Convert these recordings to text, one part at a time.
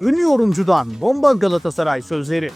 Ünlü yorumcudan bomba Galatasaray sözleri.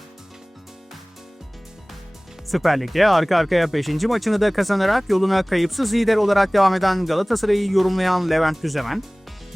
Süper Lig'de arka arkaya 5. maçını da kazanarak yoluna kayıpsız lider olarak devam eden Galatasaray'ı yorumlayan Levent Düzemen,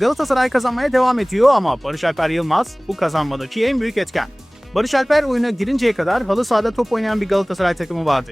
Galatasaray kazanmaya devam ediyor ama Barış Alper Yılmaz bu kazanmadaki en büyük etken. Barış Alper oyuna girinceye kadar halı sahada top oynayan bir Galatasaray takımı vardı.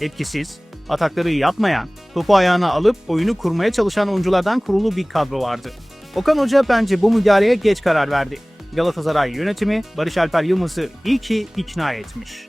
Etkisiz, atakları yapmayan, topu ayağına alıp oyunu kurmaya çalışan oyunculardan kurulu bir kadro vardı. Okan Hoca bence bu müdahaleye geç karar verdi. Galatasaray yönetimi Barış Alper Yılmaz'ı iyi ki ikna etmiş.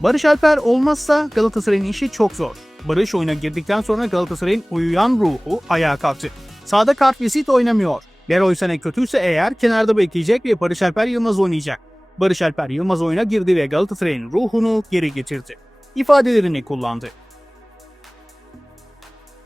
Barış Alper olmazsa Galatasaray'ın işi çok zor. Barış oyuna girdikten sonra Galatasaray'ın uyuyan ruhu ayağa kalktı. Sağda Kartvesit oynamıyor. Leroy Sané kötüyse eğer kenarda bekleyecek ve Barış Alper Yılmaz oynayacak. Barış Alper Yılmaz oyuna girdi ve Galatasaray'ın ruhunu geri getirdi. İfadelerini kullandı.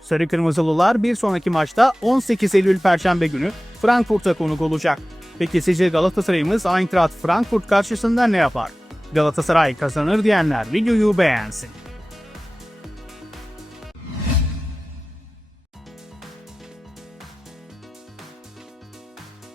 Sarı Kırmızılılar bir sonraki maçta 18 Eylül Perşembe günü Frankfurt'a konuk olacak. Peki sizce Galatasaray'ımız Eintracht Frankfurt karşısında ne yapar? Galatasaray kazanır diyenler videoyu beğensin.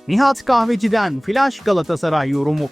Nihat Kahveci'den Flash Galatasaray yorumu.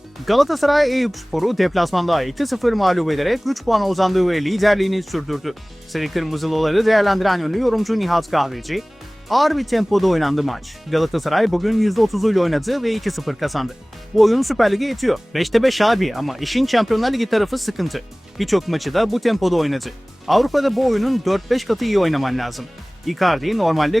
Galatasaray Eyüpspor'u deplasmanda 2-0 mağlup ederek 3 puana uzandığı ve liderliğini sürdürdü. Sarı Kırmızılıları değerlendiren ünlü yorumcu Nihat Kahveci, ağır bir tempoda oynandı maç. Galatasaray bugün %30'uyla oynadı ve 2-0 kazandı. Bu oyun Süper Lig'e yetiyor. 5'te 5 abi ama işin Şampiyonlar Ligi tarafı sıkıntı. Birçok maçı da bu tempoda oynadı. Avrupa'da bu oyunun 4-5 katı iyi oynaman lazım. Icardi normalde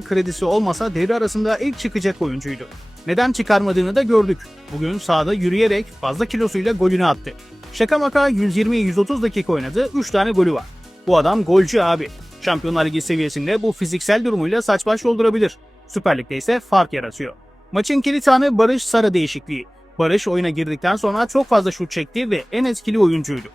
kredisi olmasa devre arasında ilk çıkacak oyuncuydu. Neden çıkarmadığını da gördük. Bugün sahada yürüyerek fazla kilosuyla golünü attı. Şaka maka 120-130 dakika oynadı, 3 tane golü var. Bu adam golcü abi. Şampiyonlar Ligi seviyesinde bu fiziksel durumuyla saç baş yoldurabilir. Süper Lig'de ise fark yaratıyor. Maçın kilit anı Barış Sara değişikliği. Barış oyuna girdikten sonra çok fazla şut çekti ve en etkili oyuncuydu.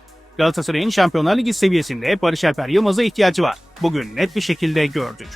Galatasaray'ın Şampiyonlar Ligi seviyesinde Barış Alper Yılmaz'a ihtiyacı var. Bugün net bir şekilde gördük.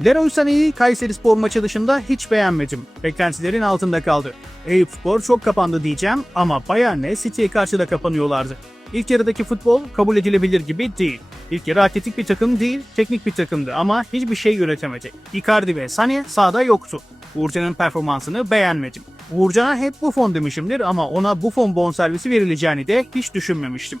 Leroy Sané'yi Kayseri Spor maçı dışında hiç beğenmedim. Beklentilerin altında kaldı. Eyüp Spor çok kapandı diyeceğim ama Bayern'le City'ye karşı da kapanıyorlardı. İlk yarıdaki futbol kabul edilebilir gibi değil. İlk yarı atletik bir takım değil, teknik bir takımdı ama hiçbir şey üretemedi. Icardi ve Sané sahada yoktu. Uğurcan'ın performansını beğenmedim. Uğurcan'a hep Buffon demişimdir ama ona Buffon bonservisi verileceğini de hiç düşünmemiştim.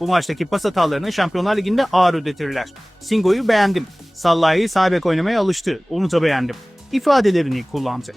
Bu maçtaki pas hatalarını Şampiyonlar Ligi'nde ağır ödetirler. Singo'yu beğendim. Sallai'yi sağ bek oynamaya alıştı. Onu da beğendim. İfadelerini kullandı.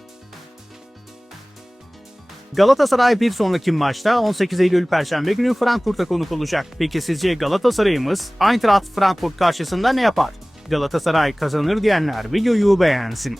Galatasaray bir sonraki maçta 18 Eylül Perşembe günü Frankfurt'a konuk olacak. Peki sizce Galatasaray'ımız Eintracht Frankfurt karşısında ne yapar? Galatasaray kazanır diyenler videoyu beğensin.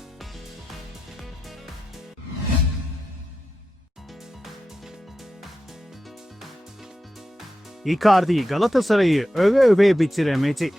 Icardi Galatasaray'ı öve öve bitiremedi.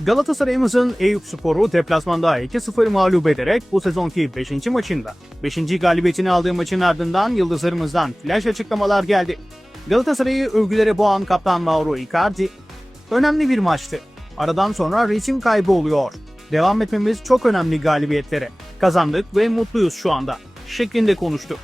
Galatasaray'ımızın Eyüp Spor'u deplasmanda 2-0 mağlup ederek bu sezonki 5. maçında 5. galibiyetini aldığı maçın ardından yıldızlarımızdan flash açıklamalar geldi. Galatasaray'ı övgülere boğan kaptan Mauro Icardi, önemli bir maçtı. Aradan sonra ritim kaybı oluyor. Devam etmemiz çok önemli galibiyetlere. Kazandık ve mutluyuz şu anda. Şeklinde konuştu.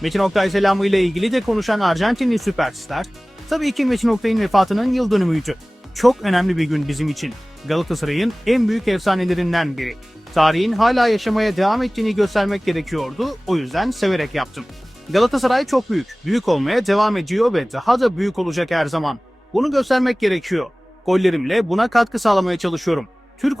Metin Oktay selamı ile ilgili de konuşan Arjantinli süperstar, tabii ki Metin Oktay'ın vefatının yıl dönümüydü. Çok önemli bir gün bizim için. Galatasaray'ın en büyük efsanelerinden biri. Tarihin hala yaşamaya devam ettiğini göstermek gerekiyordu, o yüzden severek yaptım. Galatasaray çok büyük, büyük olmaya devam ediyor ve daha da büyük olacak her zaman. Bunu göstermek gerekiyor. Gollerimle buna katkı sağlamaya çalışıyorum. Türk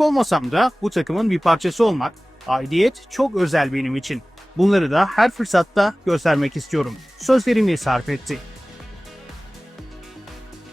olmasam da bu takımın bir parçası olmak, aidiyet çok özel benim için. Bunları da her fırsatta göstermek istiyorum. Sözlerini sarf etti.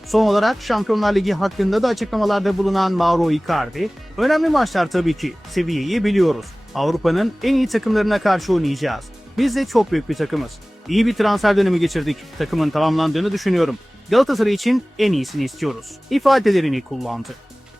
Son olarak Şampiyonlar Ligi hakkında da açıklamalarda bulunan Mauro Icardi, önemli maçlar tabii ki, seviyeyi biliyoruz. Avrupa'nın en iyi takımlarına karşı oynayacağız. Biz de çok büyük bir takımız. İyi bir transfer dönemi geçirdik. Takımın tamamlandığını düşünüyorum. Galatasaray için en iyisini istiyoruz. İfadelerini kullandı.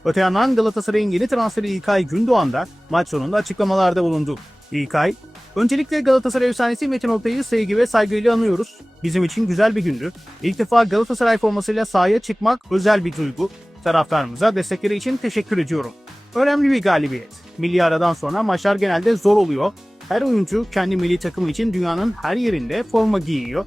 Öte yandan Galatasaray'ın yeni transferi İlkay Gündoğan da maç sonunda açıklamalarda bulundu. İlkay, Öncelikle Galatasaray efsanesi Metin Oktay'ı sevgi ve saygıyla anıyoruz. Bizim için güzel bir gündü. İlk defa Galatasaray formasıyla sahaya çıkmak özel bir duygu. Taraftarımıza destekleri için teşekkür ediyorum. Önemli bir galibiyet. Milli aradan sonra maçlar genelde zor oluyor. Her oyuncu kendi milli takımı için dünyanın her yerinde forma giyiyor.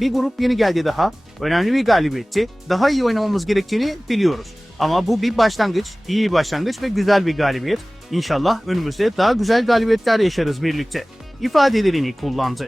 Bir grup yeni geldi daha. Önemli bir galibiyetti. Daha iyi oynamamız gerektiğini biliyoruz. Ama bu bir başlangıç, iyi bir başlangıç ve güzel bir galibiyet. İnşallah önümüzde daha güzel galibiyetler yaşarız birlikte. ifadelerini kullandı.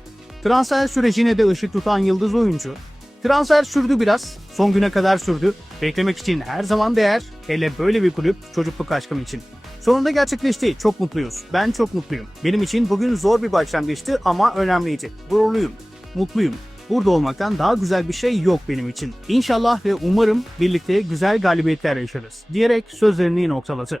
Transfer sürecine de ışık tutan yıldız oyuncu. Transfer sürdü biraz, son güne kadar sürdü. Beklemek için her zaman değer, hele böyle bir kulüp çocukluk aşkım için. Sonunda gerçekleşti, çok mutluyuz. Ben çok mutluyum. Benim için bugün zor bir başlangıçtı ama önemliydi. Gururluyum, mutluyum. Burada olmaktan daha güzel bir şey yok benim için. İnşallah ve umarım birlikte güzel galibiyetler yaşarız. Diyerek sözlerini noktaladı.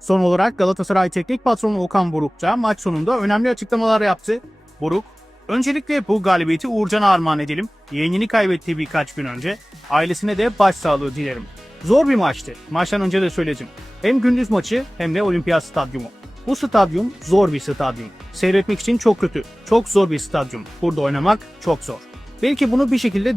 Son olarak Galatasaray Teknik Patronu Okan Buruk da maç sonunda önemli açıklamalar yaptı. Buruk, öncelikle bu galibiyeti Uğurcan'a armağan edelim. Yeğenini kaybettiği birkaç gün önce. Ailesine de başsağlığı dilerim. Zor bir maçtı. Maçtan önce de söyledim. Hem gündüz maçı hem de olimpiyat stadyumu. Bu stadyum zor bir stadyum. Seyretmek için çok kötü. Çok zor bir stadyum. Burada oynamak çok zor. Belki bunu bir şekilde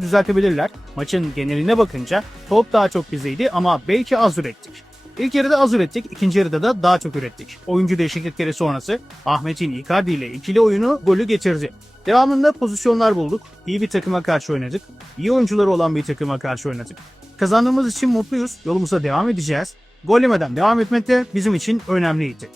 düzeltebilirler. Maçın geneline bakınca top daha çok bizdeydi ama belki az ürettik. İlk yarıda az ürettik, ikinci yarıda da daha çok ürettik. Oyuncu değişiklikleri sonrası Ahmet'in Icardi ile ikili oyunu golü getirdi. Devamında pozisyonlar bulduk. İyi bir takıma karşı oynadık. İyi oyuncuları olan bir takıma karşı oynadık. Kazandığımız için mutluyuz. Yolumuza devam edeceğiz. Gol yemeden devam etmek de bizim için önemliydi.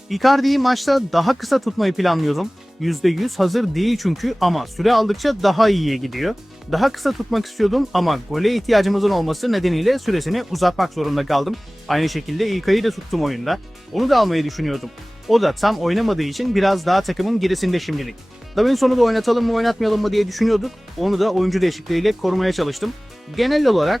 Icardi'yi maçta daha kısa tutmayı planlıyordum. %100 hazır değil çünkü ama süre aldıkça daha iyiye gidiyor. Daha kısa tutmak istiyordum ama gole ihtiyacımızın olması nedeniyle süresini uzatmak zorunda kaldım. Aynı şekilde İlkay'ı da tuttum oyunda. Onu da almayı düşünüyordum. O da tam oynamadığı için biraz daha takımın gerisinde şimdilik. Davinson'u da oynatalım mı oynatmayalım mı diye düşünüyorduk. Onu da oyuncu değişikliğiyle korumaya çalıştım. Genel olarak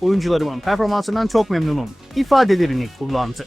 oyuncularımın performansından çok memnunum. ifadelerini kullandı.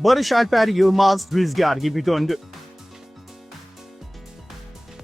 Barış Alper Yılmaz rüzgar gibi döndü.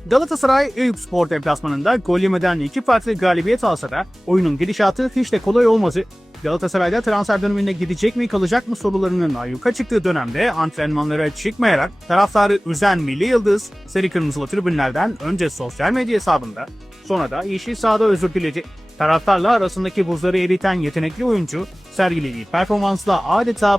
Galatasaray Eyüp Spor deplasmanında gol yemeden iki farklı galibiyet alsa da oyunun gidişatı hiç de kolay olmadı. Galatasaray'da transfer döneminde gidecek mi kalacak mı sorularının ayyuka çıktığı dönemde antrenmanlara çıkmayarak taraftarı üzen Milli Yıldız Seri Kırmızılı tribünlerden önce sosyal medya hesabında sonra da yeşil sahada özür diledi. Taraftarla arasındaki buzları eriten yetenekli oyuncu sergilediği performansla adeta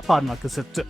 parmak ısıttı.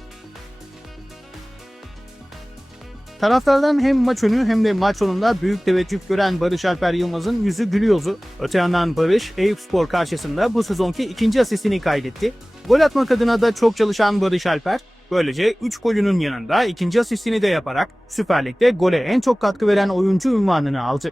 Taraftardan hem maç önü hem de maç sonunda büyük teveccüh gören Barış Alper Yılmaz'ın yüzü gülüyordu. Öte yandan Barış, Eyüp Spor karşısında bu sezonki ikinci asistini kaydetti. Gol atmak adına da çok çalışan Barış Alper, böylece 3 golünün yanında ikinci asistini de yaparak Süper Lig'de gole en çok katkı veren oyuncu unvanını aldı.